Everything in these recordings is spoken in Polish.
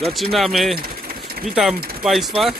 Zaczynamy. Witam Państwa.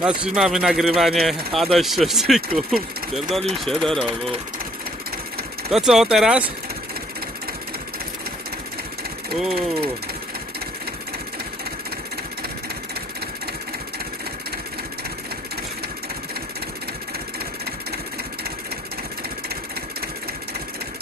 Zaczynamy nagrywanie Adaś Szewczyków. Pierdolił się do rowu. To co teraz? Uuu.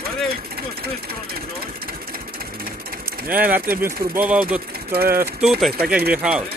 Marek, tylko z tej strony. Nie, na tym bym spróbował do, te, tutaj, tak jak zadłużyć.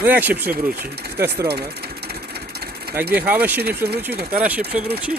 No jak się przewróci? W tę stronę. Jak wjechałeś się nie przewrócił, to teraz się przewróci?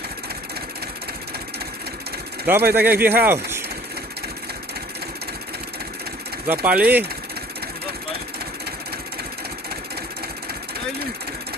Dawaj tak jak wjechałeś. Zapali?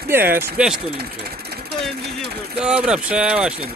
Bierz, bierz tu linkę. No to ja nie wiem. Dobra, przełaś, nie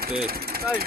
ty. Daj.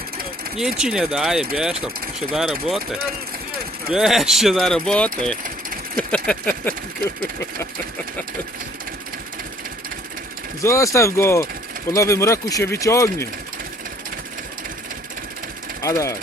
Nic ci nie daje, bierz to się za robotę. Bierz się za robotę. Zostaw go. Po nowym roku się wyciągnie. Adaś.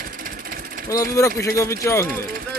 Po nowym roku się go wyciągnie. No.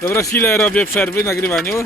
Dobra, chwilę robię przerwy nagrywaniu.